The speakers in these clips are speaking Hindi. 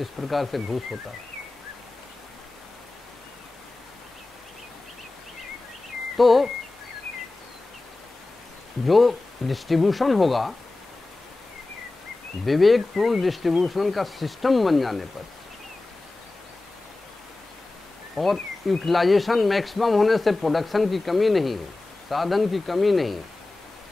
इस प्रकार से घूस होता है। तो जो डिस्ट्रीब्यूशन होगा, विवेकपूर्ण डिस्ट्रीब्यूशन का सिस्टम बन जाने पर और यूटिलाइजेशन मैक्सिमम होने से प्रोडक्शन की कमी नहीं है, साधन की कमी नहीं है,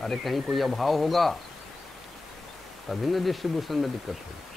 अरे कहीं कोई अभाव होगा, तभी ना डिस्ट्रीब्यूशन में दिक्कत होगी।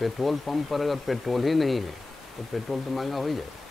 पेट्रोल पंप पर अगर पेट्रोल ही नहीं है तो पेट्रोल तो महँगा हो ही जाएगा।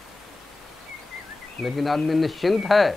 लेकिन आदमी निश्चिंत है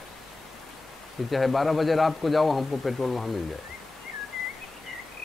कि चाहे बारह बजे रात को जाओ, हमको पेट्रोल वहाँ मिल जाए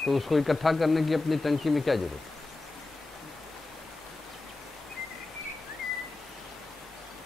तो उसको इकट्ठा करने की अपनी टंकी में क्या ज़रूरत?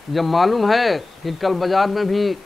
जब मालूम है कि कल बाज़ार में भी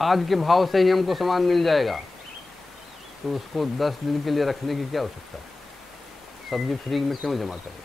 आज के भाव से ही हमको सामान मिल जाएगा तो उसको दस दिन के लिए रखने की क्या आवश्यकता है? सब्ज़ी फ्रीज में क्यों जमा करें?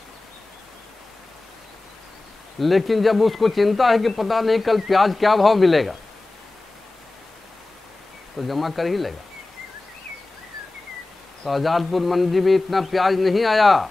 लेकिन जब उसको चिंता है कि पता नहीं कल प्याज क्या भाव मिलेगा तो जमा कर ही लेगा। तो आजादपुर मंडी में इतना प्याज नहीं आया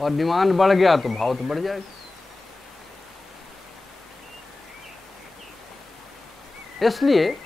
और डिमांड बढ़ गया तो भाव तो बढ़ जाएगा। इसलिए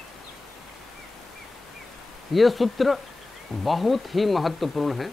ये सूत्र बहुत ही महत्वपूर्ण है।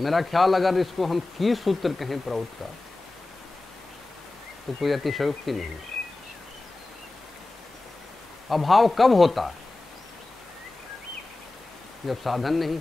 मेरा ख्याल अगर इसको हम की सूत्र कहें प्रौत का तो कोई अतिशयोक्ति नहीं अभाव कब होता है? जब साधन नहीं।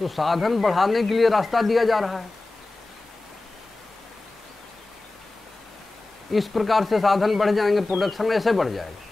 तो साधन बढ़ाने के लिए रास्ता दिया जा रहा है। इस प्रकार से साधन बढ़ जाएँगे, प्रोडक्शन ऐसे बढ़ जाएगा।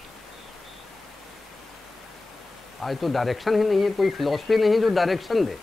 आज तो डायरेक्शन ही नहीं है, कोई फिलॉसफी नहीं जो डायरेक्शन दे।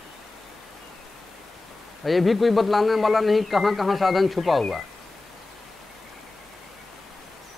ये भी कोई बतलाने वाला नहीं कहाँ कहाँ साधन छुपा हुआ।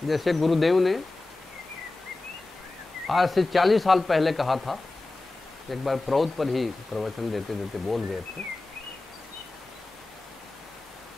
जैसे गुरुदेव ने आज से 40 साल पहले कहा था, एक बार प्रौद पर ही प्रवचन देते देते बोल गए थे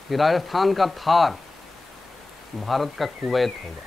कि राजस्थान का थार भारत का कुवैत होगा।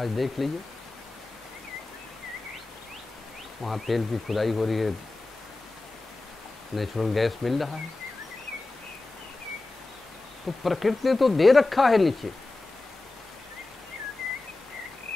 आज देख लीजिए। वहाँ तेल की खुदाई हो रही है नेचुरल गैस मिल रहा है। तो प्रकृति ने तो दे रखा है नीचे।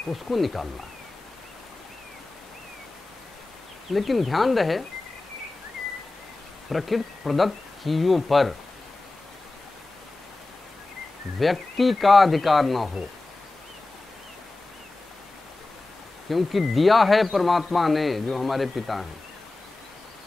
उसको निकालना है। लेकिन ध्यान रहे, प्रकृति प्रदत्त चीज़ों पर व्यक्ति का अधिकार ना हो। क्योंकि दिया है परमात्मा ने जो हमारे पिता हैं,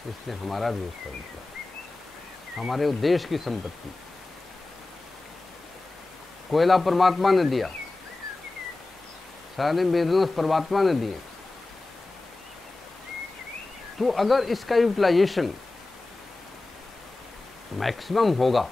इसने हमारा भी उस पर अधिकार हमारे उद्देश्य की संपत्ति। कोयला परमात्मा ने दिया। सारे बिज़नेस परमात्मा ने दिए। तो अगर इसका यूटिलाइजेशन मैक्सिमम होगा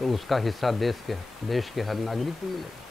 तो उसका हिस्सा देश के देश के हर नागरिक को मिलेगा।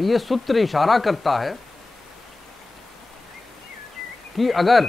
ये सूत्र इशारा करता है कि अगर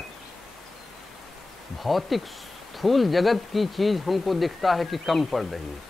भौतिक स्थूल जगत की चीज़ हमको दिखता है कि कम पड़ रही है,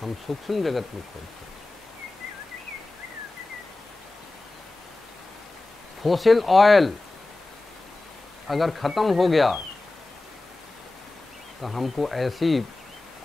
हम सूक्ष्म जगत में खोजते हैं। फोसिल ऑयल अगर ख़त्म हो गया तो हमको ऐसी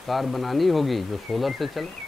कार बनानी होगी जो सोलर से चले।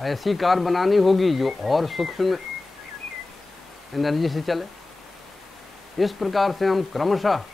ऐसी कार बनानी होगी जो और सूक्ष्म एनर्जी से चले। इस प्रकार से हम क्रमशः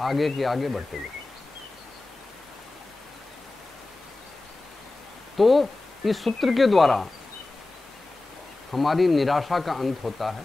आगे के आगे बढ़ते गए तो इस सूत्र के द्वारा हमारी निराशा का अंत होता है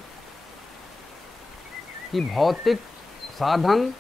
कि भौतिक साधन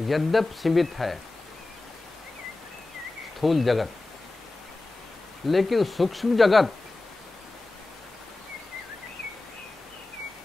यद्यप सीमित है, स्थूल जगत। लेकिन सूक्ष्म जगत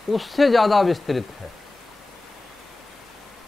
उससे ज़्यादा विस्तृत है।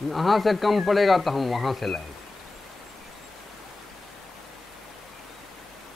यहाँ से कम पड़ेगा तो हम वहाँ से लाएँगे।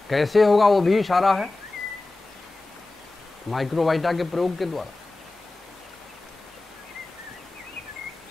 कैसे होगा वो भी इशारा है माइक्रोवाइटा के प्रयोग के द्वारा।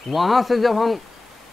वहाँ से जब हम,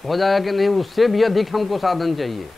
हो जाएगा कि नहीं, उससे भी अधिक हमको साधन चाहिए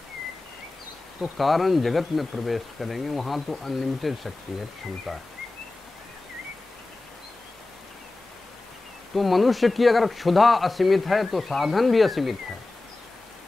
तो कारण जगत में प्रवेश करेंगे। वहाँ तो अनलिमिटेड शक्ति है, क्षमता है। तो मनुष्य की अगर क्षुधा असीमित है तो साधन भी असीमित है।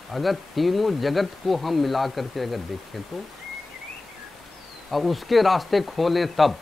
अगर तीनों जगत को हम मिला करके अगर देखें तो और उसके रास्ते खोलें तब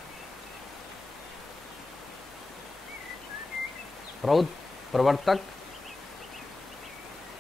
प्रवर्तक,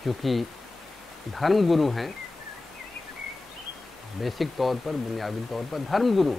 क्योंकि धर्म गुरु हैं, बेसिक तौर पर, बुनियादी तौर पर धर्म गुरु।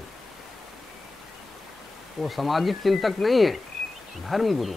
वो सामाजिक चिंतक नहीं है, धर्म गुरु।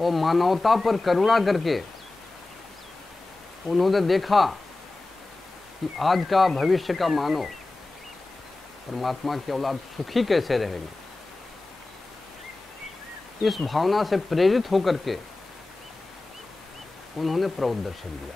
वो मानवता पर करुणा करके उन्होंने देखा कि आज का भविष्य का मानव परमात्मा की औलाद सुखी कैसे रहेंगे। इस भावना से प्रेरित होकर के उन्होंने प्रदर्शन दिया।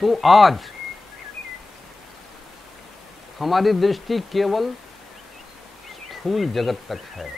तो आज हमारी दृष्टि केवल स्थूल जगत तक है।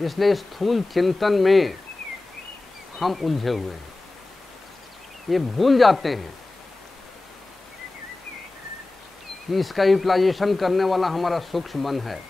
इसलिए स्थूल चिंतन में हम उलझे हुए हैं। ये भूल जाते हैं कि इसका यूटिलाइजेशन करने वाला हमारा सूक्ष्म मन है।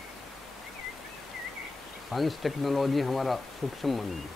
साइंस टेक्नोलॉजी हमारा सूक्ष्म मन भी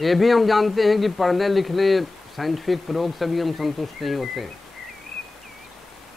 ये भी हम जानते हैं कि पढ़ने, लिखने साइंटिफिक प्रयोग से भी हम संतुष्ट नहीं होते।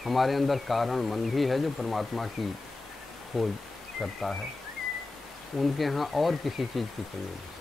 हमारे अंदर कारण मन भी है जो परमात्मा की खोज करता है। उनके यहाँ और किसी चीज़ की कमी नहीं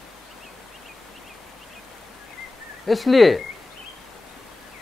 इसलिए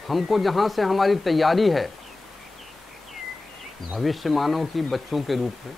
हमको जहाँ से हमारी तैयारी है भविष्य मानव की बच्चों के रूप में,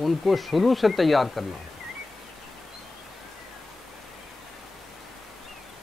उनको शुरू से तैयार करना है।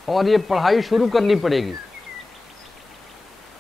और ये पढ़ाई शुरू करनी पड़ेगी।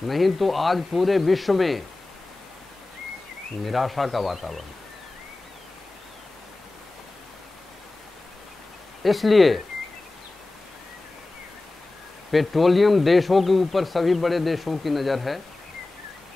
नहीं तो आज पूरे विश्व में निराशा का वातावरण। इसलिए पेट्रोलियम देशों के ऊपर सभी बड़े देशों की नज़र है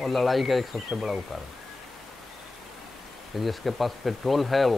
और लड़ाई का एक सबसे बड़ा कि जिसके पास पेट्रोल है, वो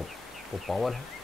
वो पावर है।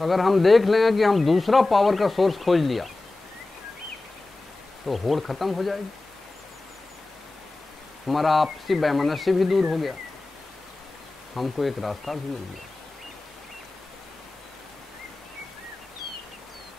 अगर हम देख लें कि हम दूसरा पावर का सोर्स खोज लिया तो होड़ खत्म हो जाएगी। हमारा आपसी बैमनस्य भी दूर हो गया। हमको एक रास्ता भी मिल गया।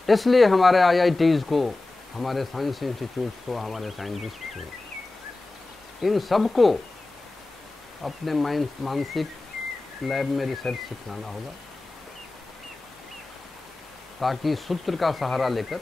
इसलिए हमारे आईआईटीज को, हमारे साइंस इंस्टीट्यूट को, हमारे साइंटिस्ट को, इन सबको अपने मानसिक लैब में रिसर्च सिखाना होगा। ताकि सूत्र का सहारा लेकर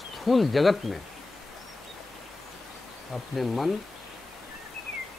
स्थूल जगत में अपने मन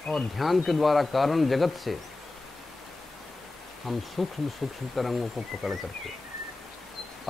और ध्यान के द्वारा कारण जगत से हम सूक्ष्म सूक्ष्म तरंगों को पकड़ करके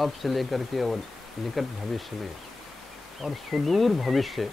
अब से लेकर के और निकट भविष्य में और सुदूर भविष्य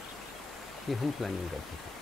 की हम प्लानिंग करते सकें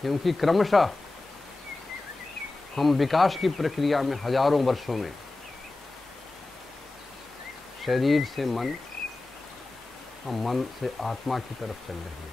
क्योंकि क्रमशः हम विकास की प्रक्रिया में हज़ारों वर्षों में शरीर से मन और मन से आत्मा की तरफ़ चल रहे हैं।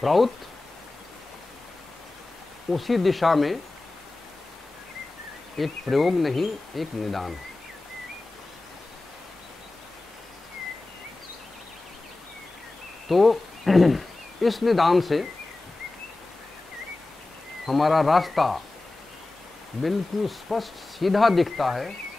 प्राउत उसी दिशा में एक प्रयोग नहीं, एक निदान है। तो इस निदान से हमारा रास्ता बिल्कुल स्पष्ट, सीधा दिखता है।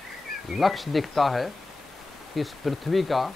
लक्ष्य दिखता है कि इस पृथ्वी का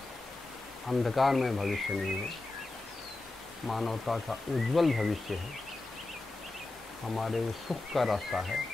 अंधकार में भविष्य नहीं है। मानवता का उज्जवल भविष्य है। हमारे सुख का रास्ता है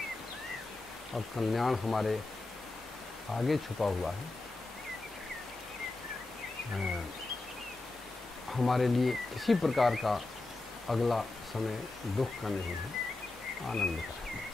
और कल्याण हमारे आगे छुपा हुआ है। हमारे लिए किसी प्रकार का अगला समय दुख का नहीं है। आनंद का। है